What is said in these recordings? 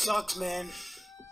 Sucks, man.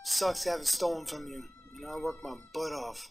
Sucks having stolen from you. You know, I worked my butt off.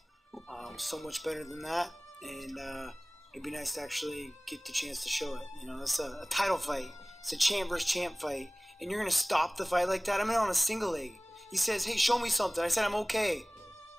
Um, so much better than that, and uh, it'd be nice to actually get the chance to show it. You know, it's a, a title fight. It's a champ versus champ fight, and you're gonna stop the fight like that? I'm in on a single leg. He says, "Hey, show me something." I said, "I'm okay."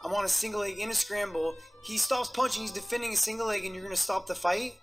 I'm on a single leg in a scramble. He stops punching. He's defending a single leg, and you're gonna stop the fight?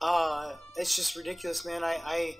Uh, it's just ridiculous, man. I, I,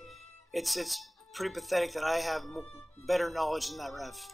it's it's pretty pathetic that I have better knowledge than that ref.